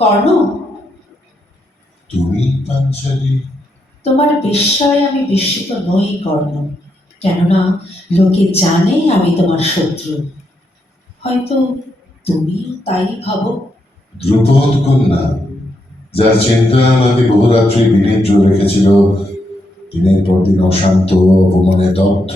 কর্ণ তুমি পাঞ্চালী। তোমার বিস্ময়ে আমি বিস্মিত নই কর্ণ কেননা লোকে জানে আমি তোমার শত্রু। হয়তো তুমিও তাই ভাবো। ধ্রুপদ কন্যা যার চিন্তা আমাকে বহুরাত্রি বিনিদ্র রেখেছিল দিনের পর দিন অশান্ত অপমানে দগ্ধ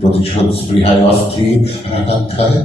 প্রতিশোধ স্পৃহায় অস্থির আকাঙ্ক্ষায়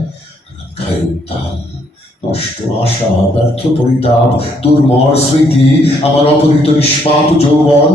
আকাঙ্ক্ষায় উত্তাল। নষ্ট আশা ব্যর্থ পরিতাপ দুর্মর স্মৃতি আমার অপরিত নিষ্পাপ যৌবন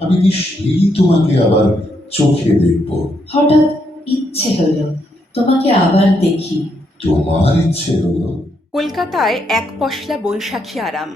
আমি কি সেই তোমাকে আবার চোখে দেখব? হঠাৎ ইচ্ছে হলো তোমাকে আবার দেখি। তোমার ইচ্ছে হলো। কলকাতায় এক পশলা বৈশাখী আরাম।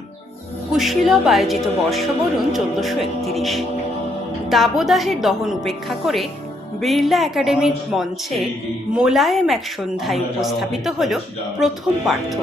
কুশীলব আয়োজিত বর্ষবরণ চোদ্দশো একত্রিশ। দাবদাহের দহন উপেক্ষা করে বিড়লা একাডেমির মঞ্চে মোলায়েম এক সন্ধ্যায় উপস্থাপিত হল প্রথম পার্থ।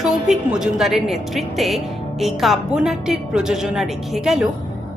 সৌভিক মজুমদারের নেতৃত্বে এই কাব্যনাট্যের প্রযোজনা রেখে গেল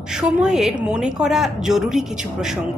সময়ের মনে করা জরুরি কিছু প্রসঙ্গ।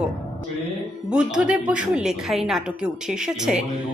বুদ্ধদেব বসুর লেখাই নাটকে উঠে এসেছে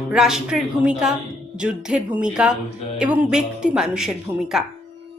রাষ্ট্রের ভূমিকা, যুদ্ধের ভূমিকা এবং ব্যক্তি মানুষের ভূমিকা।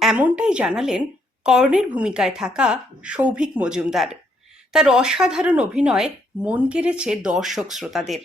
এমনটাই জানালেন কর্ণের ভূমিকায় থাকা সৌভিক মজুমদার। তার অসাধারণ অভিনয় মন কেড়েছে দর্শক শ্রোতাদের।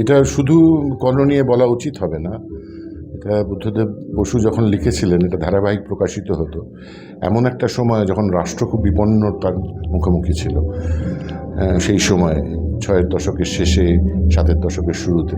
এটা শুধু কর্ণ নিয়ে বলা উচিত হবে না। এটা বুদ্ধদেব বসু যখন লিখেছিলেন, এটা ধারাবাহিক প্রকাশিত হতো। এমন একটা সময় যখন রাষ্ট্র খুব বিপন্নতার মুখোমুখি ছিল সেই সময়, ছয়ের দশকের শেষে, সাতের দশকের শুরুতে।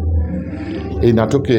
এই নাটকে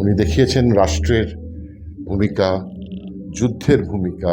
উনি দেখিয়েছেন রাষ্ট্রের ভূমিকা, যুদ্ধের ভূমিকা,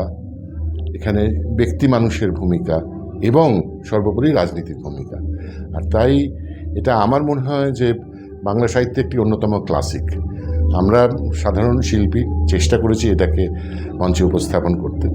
এখানে ব্যক্তি মানুষের ভূমিকা এবং সর্বোপরি রাজনীতির ভূমিকা। আর তাই এটা আমার মনে হয় যে বাংলা সাহিত্যে একটি অন্যতম ক্লাসিক। আমরা সাধারণ শিল্পী চেষ্টা করেছি এটাকে মঞ্চে উপস্থাপন করতে।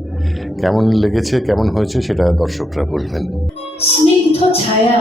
কেমন লেগেছে, কেমন হয়েছে সেটা দর্শকরা বলবেন। স্নিগ্ধ ছায়া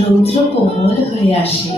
রৌদ্র কোমল হয়ে আসে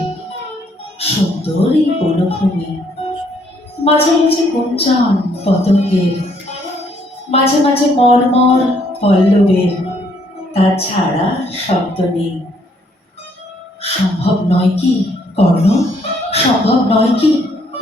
সুন্দর এই বনভূমি। মাঝে মাঝে কুঞ্চন পতঙ্গের মাঝে মাঝে পল্লবের তাছাড়া শব্দ নেই। সম্ভব নয় কি, কর্ণ? সম্ভব নয় কি,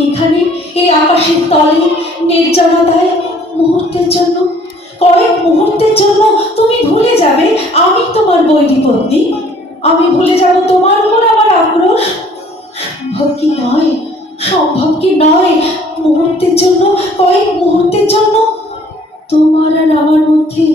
এখানে এই আকাশের তলে নির্জনতায় মুহূর্তের জন্য, কয়েক মুহূর্তের জন্য তুমি ভুলে যাবে আমি তোমার বৈরী আমি ভুলে যাব তোমার উপর আমার আক্রোশ। সম্ভব কি নয়? সম্ভব কি নয়? মুহূর্তের জন্য, কয়েক মুহূর্তের জন্য তোমার আর আমার মধ্যে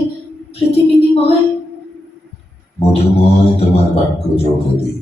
মধুময় তোমার বাক্য দ্রৌপদী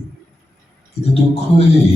কিন্তু দুঃখ এই,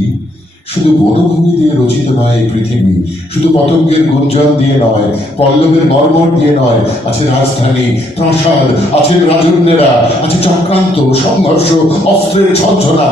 শুধু বনভূমি দিয়ে রচিত নয় এই পৃথিবী, শুধু পতঙ্গের গুঞ্জন দিয়ে নয়, পল্লবের মর্মর দিয়ে নয়, আছে রাজধানী, প্রাসাদ আছেন রাজন্যেরা, আছে চক্রান্ত, সংঘর্ষ, অস্ত্রের ঝঞ্ঝনা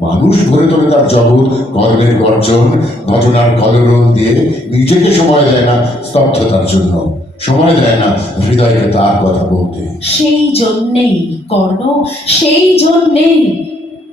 মানুষ ভরে তোলে তার জগৎ, কর্মের গর্জন, ঘটনার কলরল দিয়ে নিজেকে সময় দেয় না স্তব্ধতার জন্য। সময় দেয় না হৃদয়কে তার কথা বলতে। সেই জন্যেই কর্ণ সেই জন্যেই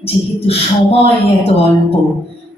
যেহেতু সময় এত অল্প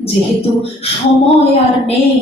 যেহেতু সময় আর নেই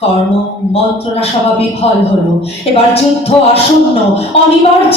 কর্ণ মন্ত্রণা সভা বিফল হলো। এবার যুদ্ধ আসন্ন অনিবার্য।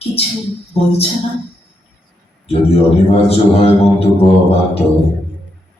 কিছু বলছো না? যদি অনিবার্য হয় মন্তব্য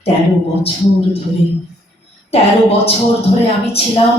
তেরো বছর ধরে তেরো বছর ধরে আমি ছিলাম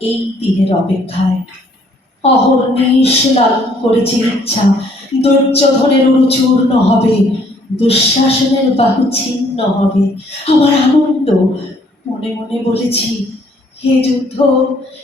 এই দিনের অপেক্ষায়। অহর্নিশ লালন করেছি ইচ্ছা, দুর্যোধনের উরুচূর্ণ হবে, দুঃশাসনের বাহু ছিন্ন হবে। আমার আনন্দ, মনে মনে বলেছি, হে যুদ্ধ,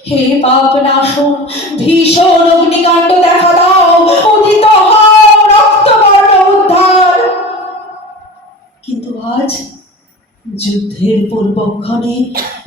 হে পাপ নাশন, ভীষণ অগ্নিকাণ্ড যুদ্ধের পূর্বক্ষণে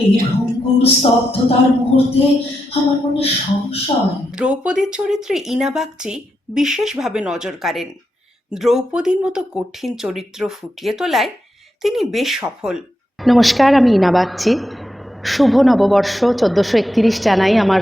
এই ভঙ্গুর স্তব্ধতার মুহূর্তে আমার মনে সংশয়। দ্রৌপদীর চরিত্রে ইনা বাগচি বিশেষভাবে নজর কাড়েন। দ্রৌপদীর মতো কঠিন চরিত্র ফুটিয়ে তোলায় তিনি বেশ সফল। নমস্কার আমি ইনা বাগচি শুভ নববর্ষ চোদ্দোশো একত্রিশ জানাই আমার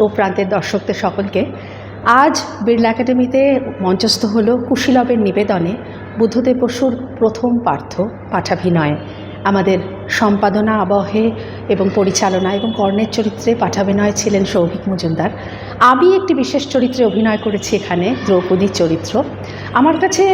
ও প্রান্তের দর্শকদের সকলকে। আজ বিড়লা একাডেমিতে মঞ্চস্থ হলো কুশীলবের নিবেদনে বুদ্ধদেব বসুর প্রথম পার্থ পাঠাভিনয়। আমাদের সম্পাদনা, আবহে এবং পরিচালনা এবং কর্ণের চরিত্রে পাঠাভিনয় ছিলেন সৌভিক মজুমদার। আমি একটি বিশেষ চরিত্রে অভিনয় করেছি এখানে, দ্রৌপদীর চরিত্র। আমার কাছে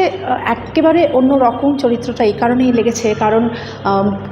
একেবারে অন্য রকম চরিত্রটা এই কারণেই লেগেছে, কারণ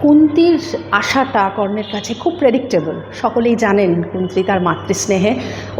কুন্তির আশাটা কর্ণের কাছে খুব প্রেডিক্টেবল সকলেই জানেন কুন্তি তার মাতৃস্নেহে,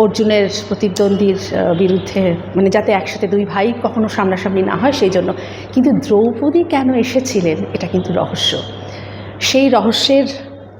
অর্জুনের প্রতিদ্বন্দ্বীর বিরুদ্ধে মানে যাতে একসাথে দুই ভাই কখনো সামনাসামনি না হয় সেই জন্য। কিন্তু দ্রৌপদী কেন এসেছিলেন, এটা কিন্তু রহস্য। সেই রহস্যের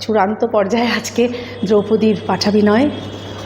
চূড়ান্ত পর্যায়ে আজকে দ্রৌপদীর পাঠাভিনয়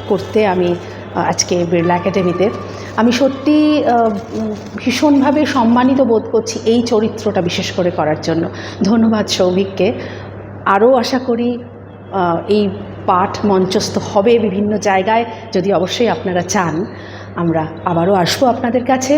করতে আমি আজকে বিড়লা একাডেমিতে আমি সত্যি ভীষণভাবে সম্মানিত বোধ করছি এই চরিত্রটা বিশেষ করে করার জন্য। ধন্যবাদ সৌভিককে। আরও আশা করি এই পাঠ মঞ্চস্থ হবে বিভিন্ন জায়গায়, যদি অবশ্যই আপনারা চান, আমরা আবারও আসব আপনাদের কাছে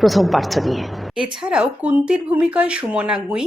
প্রথম পার্থ নিয়ে। এছাড়াও কুন্তির ভূমিকায় সুমনা গুই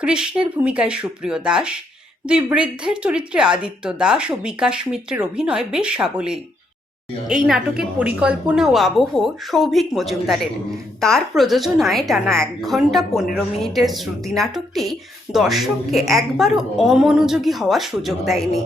কৃষ্ণের ভূমিকায় সুপ্রিয় দাস, দুই বৃদ্ধের চরিত্রে আদিত্য দাস ও বিকাশ মিত্রের অভিনয় বেশ সাবলীল। এই নাটকের পরিকল্পনা ও আবহ সৌভিক মজুমদারের। তার প্রযোজনায় টানা এক ঘণ্টা পনেরো মিনিটের শ্রুতি নাটকটি দর্শককে একবারও অমনোযোগী হওয়ার সুযোগ দেয়নি।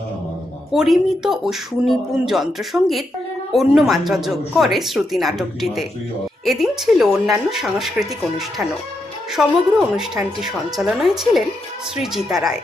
পরিমিত ও সুনিপুণ যন্ত্রসঙ্গীত অন্য মাত্রা যোগ করে শ্রুতি নাটকটিতে। এদিন ছিল অন্যান্য সাংস্কৃতিক অনুষ্ঠানও। সমগ্র অনুষ্ঠানটি সঞ্চালনায় ছিলেন শ্রীজিতা রায়।